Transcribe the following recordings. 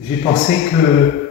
J'ai pensé que,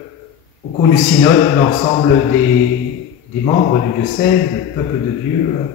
au cours du synode, l'ensemble des, membres du diocèse, le peuple de Dieu, euh,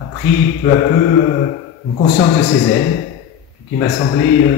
a pris peu à peu euh, une conscience de ses aides, qui m'a semblé euh,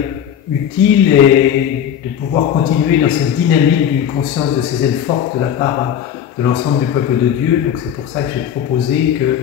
utile et de pouvoir continuer dans cette dynamique d'une conscience de ses aides forte de la part de l'ensemble du peuple de Dieu. Donc c'est pour ça que j'ai proposé que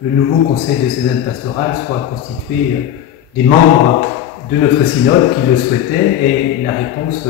le nouveau conseil de Cézanne pastorale soit constitué des membres de notre synode qui le souhaitaient et la réponse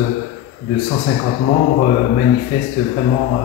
de 150 membres euh, manifeste vraiment euh,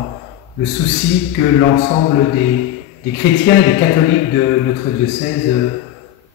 le souci que l'ensemble des, des, chrétiens des catholiques de notre diocèse euh,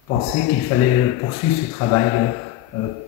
pensaient qu'il fallait poursuivre ce travail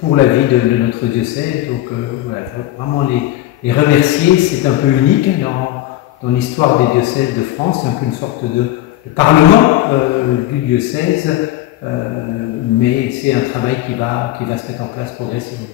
pour la vie de, notre diocèse. Donc voilà, vraiment les, les remercier, c'est un peu unique dans, dans l'histoire des diocèses de France, c'est un peu une sorte de, de parlement du diocèse, mais c'est un travail qui va, qui va se mettre en place progressivement.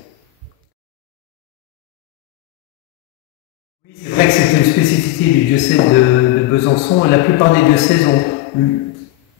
C'est vrai que c'est une spécificité du diocèse de, Besançon. La plupart des diocèses ont une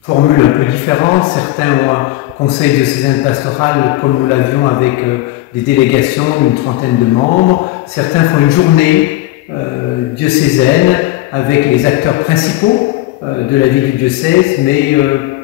formule un peu différente. Certains ont un conseil diocésain pastoral, comme nous l'avions avec euh, des délégations d'une trentaine de membres. Certains font une journée euh, diocésaine avec les acteurs principaux euh, de la vie du diocèse, mais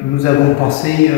nous avons pensé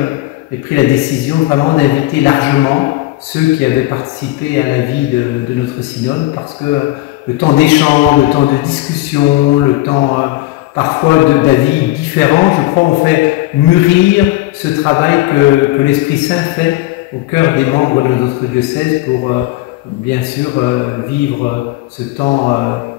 et pris la décision vraiment d'inviter largement ceux qui avaient participé à la vie de, de notre synode, parce que le temps d'échange, le temps de discussion, le temps euh, parfois d'avis différents, je crois, on fait mûrir ce travail que, l'Esprit Saint fait au cœur des membres de notre diocèse pour euh, bien sûr euh, vivre ce temps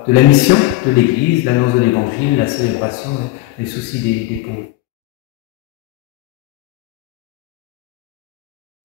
de la mission de l'Église, l'annonce de l'Évangile, la célébration, les soucis des, des pauvres.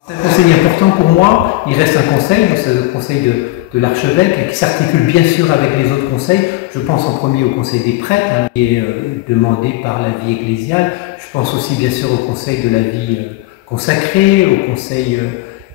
C'est un conseil important pour moi. Il reste un conseil, c'est le conseil de, l'archevêque, qui s'articule bien sûr avec les autres conseils. Je pense en premier au conseil des prêtres, hein, qui est euh, demandé par la vie ecclésiale. Je pense aussi bien sûr au conseil de la vie euh, consacrée, au conseil euh,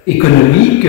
économique,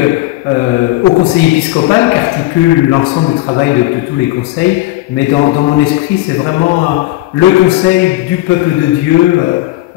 au conseil épiscopal qui articule l'ensemble du travail de, tous les conseils. Mais dans, mon esprit, c'est vraiment le conseil du peuple de Dieu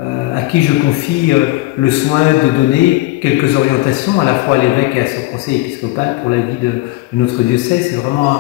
à qui je confie euh, le soin de donner quelques orientations à la fois à l'évêque et à son conseil épiscopal pour la vie de, notre diocèse. C'est vraiment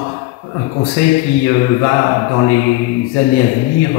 un, conseil qui euh, va dans les années à venir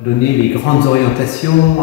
donner les grandes orientations,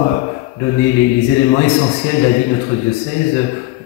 donner les, éléments essentiels de la vie de notre diocèse,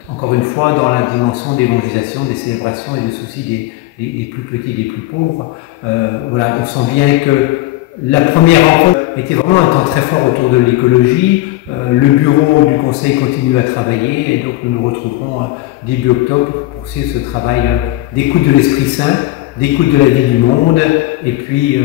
encore une fois dans la dimension d'évangélisation, des célébrations et des soucis des, des, plus petits, des plus pauvres. voilà, on sent bien que la première rencontre était vraiment un temps très fort autour de l'écologie. Euh, le bureau du conseil continue à travailler et donc nous nous retrouverons euh, début octobre pour poursuivre ce travail euh, d'écoute de l'Esprit Saint, d'écoute de la vie du monde et puis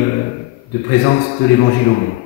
de présence de l'Évangile au monde.